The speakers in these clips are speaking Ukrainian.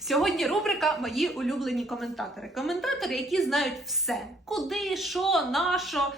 Сьогодні рубрика Мої улюблені коментатори. Коментатори, які знають все: куди, що, на що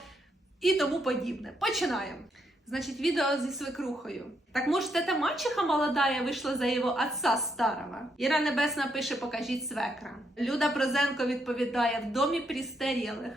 і тому подібне. Починаємо. Значить, відео зі свекрухою. Так может, эта мачеха молодая вийшла за його отца старого? Іра Небесна пише: покажіть свекра. Люда Прозенко відповідає: в домі престарілих.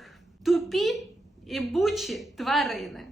Тупі і бучі тварини.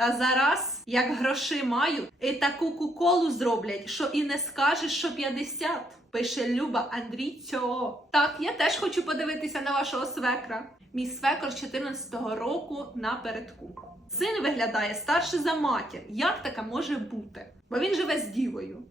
Та зараз, як гроші маю, і таку куколу зроблять, що і не скажеш, що 50, пише Люба Андрійцьо. Так, я теж хочу подивитися на вашого свекра. Мій свекор з 14-го року напередку. Син виглядає старше за матір. Як таке може бути? Бо він живе з дівою.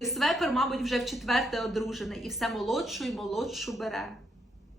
І свекор, мабуть, вже в четверте одружений і все молодшу і молодшу бере.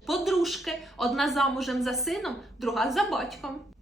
Подружки, одна замужем за сином, друга за батьком.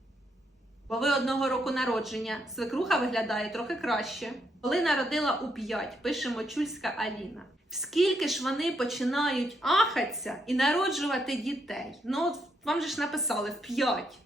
Бо ви одного року народження. Свекруха виглядає трохи краще. Коли народила у п'ять, пише Мочульська Аліна. Скільки ж вони починають ахатися і народжувати дітей? Ну, от вам же ж написали в п'ять.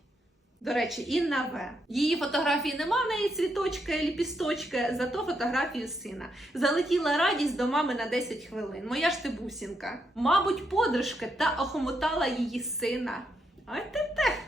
До речі, Інна В. Її фотографії нема, в неї цвіточки, ліпісточки, зато фотографію сина. Залетіла радість до мами на 10 хвилин. Моя ж ти бусінка. Мабуть, подружки та охомотала її сина. Ой те.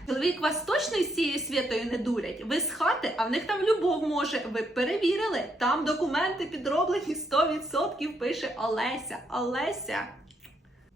Чоловік вас точно із цією святою не дурять. Ви з хати, а в них там любов може. Ви перевірили. Там документи підроблені 100%, пише Олеся. Олеся.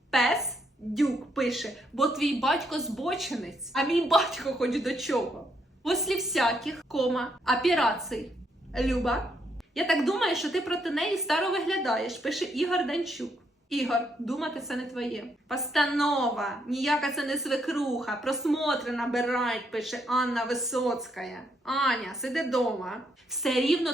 Пес Дюк пише, бо твій батько збочинець, а мій батько хоч до чого. Після всяких, кома, операцій. Люба, я так думаю, що ти проти неї старо виглядаєш, пише Ігор Данчук. Ігор, думати це не твоє. Постанова, ніяка це не свекруха, просмотри набирають, пише Анна Висоцька. Аня, сиди дома. Все рівно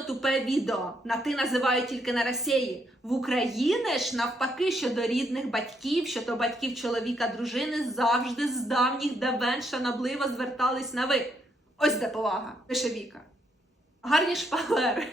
тупе відео. На ти називають тільки на Росії. В Україні ж навпаки, щодо рідних батьків, щодо батьків чоловіка, дружини завжди з давніх давен шанобливо звертались на ви. Ось де повага, пише Віка. Гарні шпалери.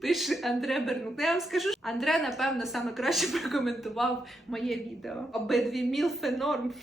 Пише Андре Бернук. Ну, Я вам скажу, що Андре, напевно, саме краще прокоментував моє відео. Обидві мілфи норм.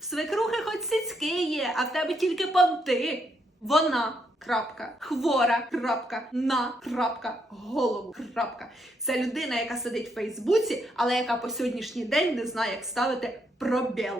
В свекрухи хоч цицьки є, а в тебе тільки понти. Вона. Крапка, хвора, крапка, на крапка, голову, крапка. Це людина, яка сидить в Фейсбуці, але яка по сьогоднішній день не знає, як ставити пробіл.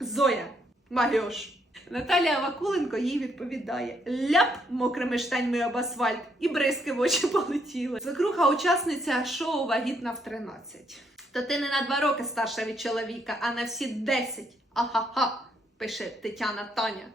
Зоя, Магіош. Наталія Вакуленко їй відповідає: ляп мокрими штаньми об асфальт, і бризки в очі полетіли. Свекруха учасниця шоу вагітна в 13. То ти не на два роки старша від чоловіка, а на всі 10. Ага-ха, пише Тетяна Таня.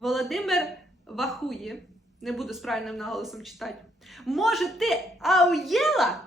Володимир вахує. Не буду з правильним наголосом читати. Може, ти ауєла?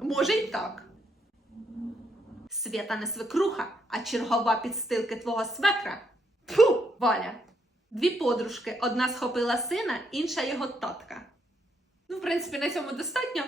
Може, й так. Свята не свекруха, а чергова підстилки твого свекра. Фу, Валя. Дві подружки. Одна схопила сина, інша його татка. Ну, в принципі, на цьому достатньо.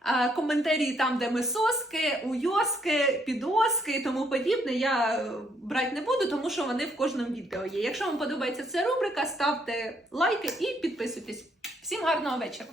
А, коментарі там, де ми соски, уйоски, підоски і тому подібне, я е, брати не буду, тому що вони в кожному відео є. Якщо вам подобається ця рубрика, ставте лайки і підписуйтесь. Всім гарного вечора!